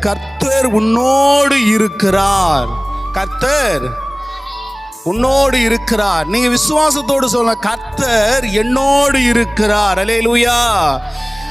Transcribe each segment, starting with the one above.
கர்த்தர் உன்னோடு இருக்கிறார். கர்த்தர் உன்னோடு இருக்கிறார். நீங்க விசுவாசத்தோடு சொல்ல கர்த்தர் என்னோடு இருக்கிறார். Alleluia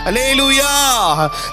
alleluia.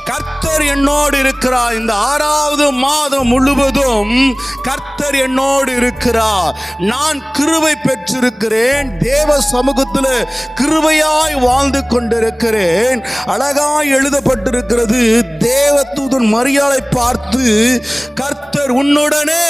கர்த்தர் என்னோடு இருக்கிறார். இந்த ஆறாவது மாதம் முழுவதும் கர்த்தர் என்னோடு இருக்கிறார். நான் கிருவை பெற்றிருக்கிறேன். தேவ சமூகத்தில் கிருவையாய் வாழ்ந்து கொண்டிருக்கிறேன். அழகாய் எழுதப்பட்டிருக்கிறது. தேவதூதன் மரியாதை பார்த்து கர்த்தர் உன்னுடனே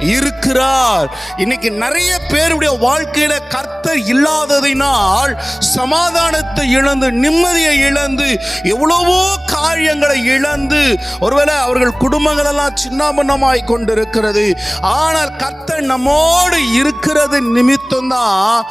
இருக்கிறார். இன்னைக்கு நிறைய பேருடைய வாழ்க்கையில கர்த்தர் இல்லாததினால் சமாதானத்தை இழந்து நிம்மதியை இழந்து எவ்வளவோ காரியங்களை இழந்து ஒருவேளை அவர்கள் குடும்பங்கள் எல்லாம் சின்னாபன்னமாய் கொண்டிருக்கிறது. ஆனால் கர்த்தர் நம்மோடு இருக்கிறது நிமித்தம் தான்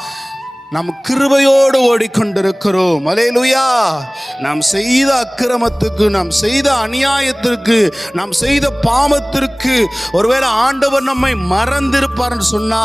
நாம் கிருபையோடு ஓடிக்கொண்டிருக்கிறோம். அலையலுயா நாம் செய்த அக்கிரமத்துக்கு நாம் செய்த அநியாயத்திற்கு நாம் செய்த பாவத்திற்கு ஒருவேளை ஆண்டவர் நம்மை மறந்திருப்பார்னு சொன்னா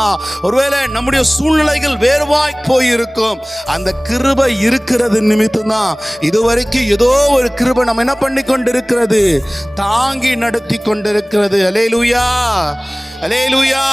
ஒருவேளை நம்முடைய சூழ்நிலைகள் வேறுவாய் போயிருக்கும். அந்த கிருபை இருக்கிறது நிமித்தம் தான் இதுவரைக்கும் ஏதோ ஒரு கிருபை நம்ம என்ன பண்ணி கொண்டிருக்கிறது தாங்கி நடத்தி கொண்டிருக்கிறது அலையலுயா அலேலுயா.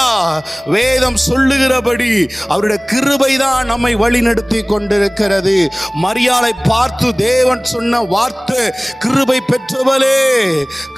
வேதம் சொல்லுகிறபடி அவருடைய கிருபை தான் நம்மை வழிநடத்தி கொண்டிருக்கிறது. மரியாதை பார்த்து தேவன் சொன்ன வார்த்தை கிருபை பெற்றவளே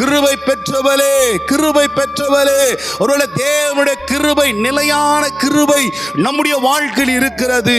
கிருபை பெற்றவளே கிருபை பெற்றவளே. ஒருவேளை தேவனுடைய கிருபை நிலையான கிருபை நம்முடைய வாழ்க்கையில் இருக்கிறது.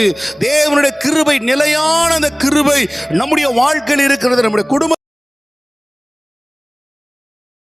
தேவனுடைய கிருபை நிலையான அந்த கிருபை நம்முடைய வாழ்க்கையில் இருக்கிறது. நம்முடைய குடும்ப